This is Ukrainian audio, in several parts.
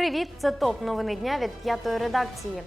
Привіт, це топ новини дня від п'ятої редакції.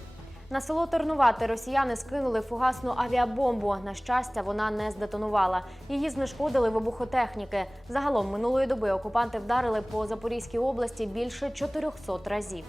На село Тернувати росіяни скинули фугасну авіабомбу. На щастя, вона не здетонувала. Її знешкодили вибухотехніки. Загалом минулої доби окупанти вдарили по Запорізькій області більше 400 разів.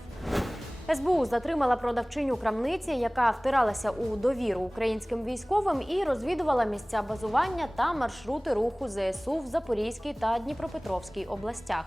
СБУ затримала продавчиню крамниці, яка втиралася у довіру українським військовим і розвідувала місця базування та маршрути руху ЗСУ в Запорізькій та Дніпропетровській областях.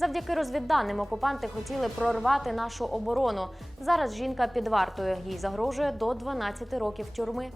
Завдяки розвідданим окупанти хотіли прорвати нашу оборону. Зараз жінка під вартою. Їй загрожує до 12 років тюрми.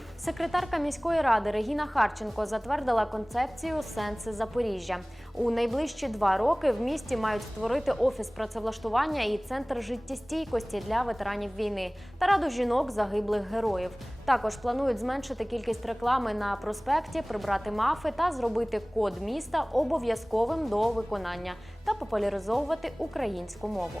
Секретарка міської ради Регіна Харченко затвердила концепцію Сенси Запоріжжя. У найближчі два роки в місті мають створити офіс працевлаштування і центр життєстійкості для ветеранів війни та раду жінок загиблих героїв. Також планують зменшити кількість реклами на проспекті, прибрати мафи та зробити код міста обов'язковим до виконання та популяризовувати українську мову.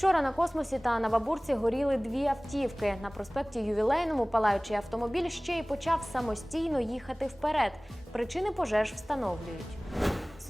Вчора на космосі та на Бабурці горіли дві автівки. На проспекті Ювілейному палаючий автомобіль ще й почав самостійно їхати вперед. Причини пожеж встановлюють.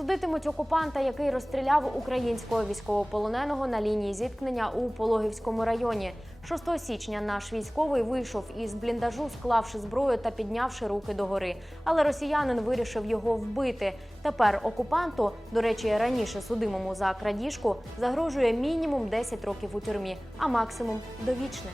Судитимуть окупанта, який розстріляв українського військовополоненого на лінії зіткнення у Пологівському районі. 6 січня наш військовий вийшов із бліндажу, склавши зброю та піднявши руки догори. Але росіянин вирішив його вбити. Тепер окупанту, до речі, раніше судимому за крадіжку, загрожує мінімум 10 років у тюрмі, а максимум довічне.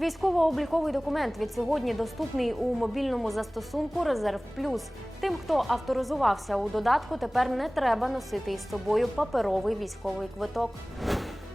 Військово-обліковий документ від сьогодні доступний у мобільному застосунку Резерв Плюс. Тим, хто авторизувався у додатку, тепер не треба носити із собою паперовий військовий квиток.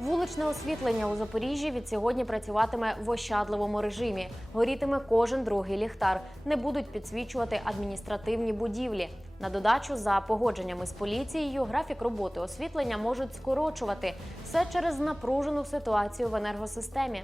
Вуличне освітлення у Запоріжжі від сьогодні працюватиме в ощадливому режимі. Горітиме кожен другий ліхтар. Не будуть підсвічувати адміністративні будівлі. На додачу, за погодженнями з поліцією, графік роботи освітлення можуть скорочувати все через напружену ситуацію в енергосистемі.